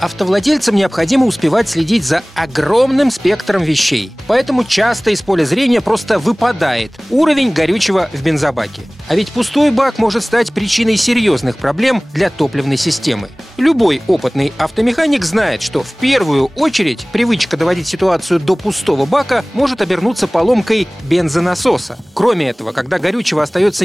Автовладельцам необходимо успевать следить за огромным спектром вещей. Поэтому часто из поля зрения просто выпадает уровень горючего в бензобаке. А ведь пустой бак может стать причиной серьезных проблем для топливной системы. Любой опытный автомеханик знает, что в первую очередь привычка доводить ситуацию до пустого бака может обернуться поломкой бензонасоса. Кроме этого, когда горючего остается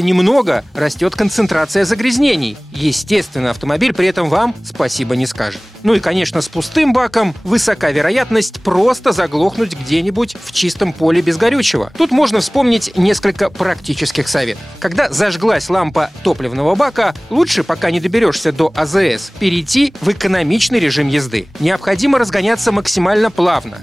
немного, растет концентрация загрязнений. Естественно, автомобиль при этом вам спасибо не скажет. Ну и, конечно, с пустым баком высока вероятность просто заглохнуть где-нибудь в чистом поле без горючего. Тут можно вспомнить несколько практических советов. Когда зажглась лампа топливного бака, лучше, пока не доберешься до АЗС, перейти в экономичный режим езды. Необходимо разгоняться максимально плавно,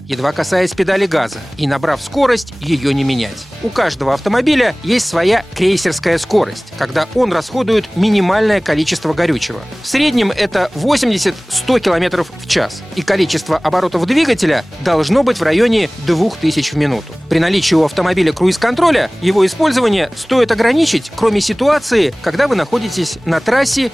едва касаясь педали газа, и, набрав скорость, ее не менять. У каждого автомобиля есть своя крейсерская скорость, когда он расходует минимальное количество горючего. В среднем это 80-100 км в час, и количество оборотов двигателя должно быть в районе 2000 в минуту. При наличии у автомобиля круиз-контроля его использование стоит ограничить, кроме ситуации, когда вы находитесь на трассе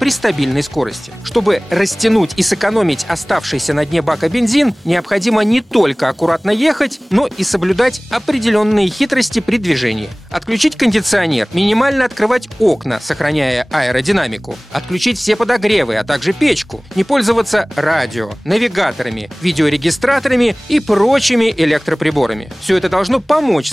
при стабильной скорости. Чтобы растянуть и сэкономить оставшийся на дне бака бензин, необходимо не только аккуратно ехать, но и соблюдать определенные хитрости при движении. Отключить кондиционер, минимально открывать окна, сохраняя аэродинамику, отключить все подогревы, а также печку, не пользоваться радио, навигаторами, видеорегистраторами и прочими электроприборами. Все это должно помочь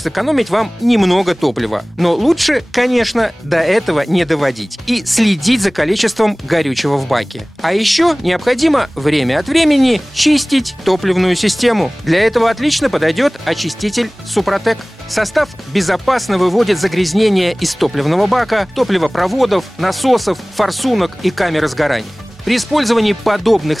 сэкономить вам немного топлива. Но лучше, конечно, до этого не доводить и следить за количеством горючего в баке. А еще необходимо время от времени чистить топливную систему. Для этого отлично подойдет очиститель Супротек. Состав безопасно выводит загрязнения из топливного бака, топливопроводов, насосов, форсунок и камеры сгорания. При использовании подобных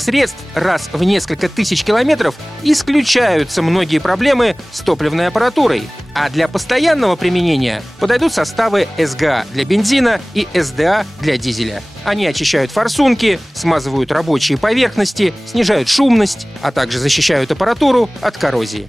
средств раз в несколько тысяч километров исключаются многие проблемы с топливной аппаратурой. А для постоянного применения подойдут составы СГА для бензина и СДА для дизеля. Они очищают форсунки, смазывают рабочие поверхности, снижают шумность, а также защищают аппаратуру от коррозии.